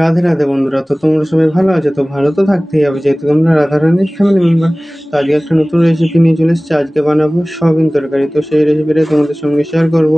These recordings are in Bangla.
রাধে রাধে বন্ধুরা, তো তোমরা সবাই ভালো আছো? তো ভালো তো থাকতেই হবে, যেহেতু তোমরা রাধারানীর ফ্যামিলি মেম্বার তো আজকে একটা নতুন রেসিপি নিয়ে চলে এসেছি। আজকে বানাবো সবিন তরকারি। তো সেই রেসিপিটা তোমাদের সঙ্গে শেয়ার করব।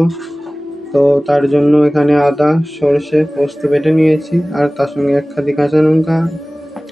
তো তার জন্য এখানে আদা, সরষে, পোস্ত বেটে নিয়েছি, আর তার সঙ্গে এক খাদি কাঁচা লঙ্কা,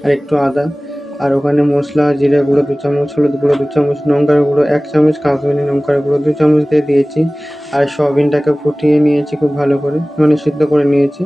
আর একটু আদা। আর ওখানে মশলা, জিরে গুঁড়ো দু চামচ, হলুদ গুঁড়ো দু চামচ, লঙ্কার গুঁড়ো এক চামচ, কাশ্মীরি লঙ্কার গুঁড়ো দু চামচ দিয়ে দিয়েছি। আর সয়াবিনটাকে ফুটিয়ে নিয়েছি খুব ভালো করে মানে সিদ্ধ করে নিয়েছি।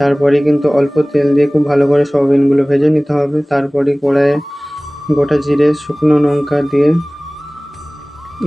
তারপরে কিন্তু অল্প তেল দিয়ে খুব ভালো করে সয়াবিনগুলো ভেজে নিতে হবে। তারপরে কড়াইয়ে গোটা জিরে, শুকনো লঙ্কা দিয়ে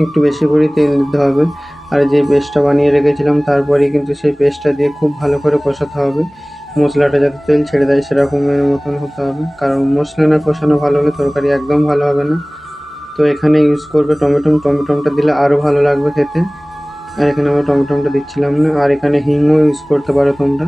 একটু বেশি করে তেল দিতে হবে। আর যে পেস্টটা বানিয়ে রেখেছিলাম, তারপরে কিন্তু সেই পেস্টটা দিয়ে খুব ভালো করে কষাতে হবে। মশলাটা যাতে তেল ছেড়ে দেয় সেরকমের মতন হতে হবে। কারণ মশলা না কষানো ভালো হলে তরকারি একদম ভালো হবে না। তো এখানে ইউজ করবে টমেটো। টমেটোটা দিলে আরও ভালো লাগবে খেতে। আর এখানে আমরা টমেটোটা দিচ্ছিলাম না। আর এখানে হিংও ইউজ করতে পারো তোমরা।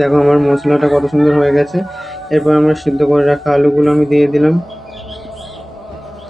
দেখো আমার মশলাটা কত সুন্দর হয়ে গেছে। এরপর আমরা সিদ্ধ করে রাখা আলুগুলো আমি দিয়ে দিলাম।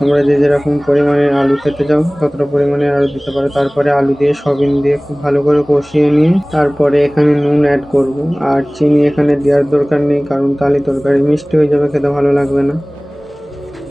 তোমরা যে যেরকম পরিমাণে আলু খেতে চাও, ততটা পরিমাণে আলু দিতে পারো। তারপরে আলু দিয়ে সবিন দিয়ে খুব ভালো করে কষিয়ে নিয়ে তারপরে এখানে নুন অ্যাড করব। আর চিনি এখানে দেওয়ার দরকার নেই, কারণ তাহলে তরকারি মিষ্টি হয়ে যাবে, খেতে ভালো লাগবে না।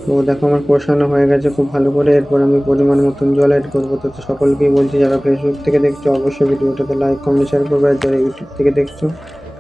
তো দেখো আমার কষানো হয়ে গেছে খুব ভালো করে। এরপর আমি পরিমাণ মতন জল অ্যাড করব। তো সকলকেই বলছি, যারা ফেসবুক থেকে দেখছ, অবশ্যই ভিডিওটাতে লাইক কমেন্ট শেয়ার করবে। আর যারা ইউটিউব থেকে দেখছ,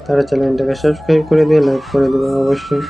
তারা চ্যানেলটাকে সাবস্ক্রাইব করে দিয়ে লাইক করে দেবে অবশ্যই।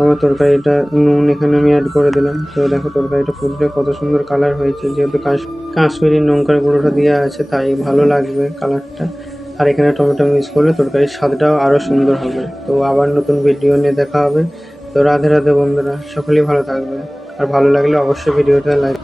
আমার তরকারিটা নুন এখানে আমি অ্যাড করে দিলাম। তো দেখো তরকারিটা ফুটলে কত সুন্দর কালার হয়েছে। যেহেতু কাশ্মীরি লঙ্কার গুঁড়োটা দেওয়া আছে, তাই ভালো লাগবে কালারটা আর এখানে টমেটো মিক্স করলে তরকারির স্বাদটাও আরও সুন্দর হবে। তো আবার নতুন ভিডিও নিয়ে দেখা হবে। তো রাধে রাধে বন্ধুরা, সকলেই ভালো থাকবে আর ভালো লাগলে অবশ্যই ভিডিওটা লাইক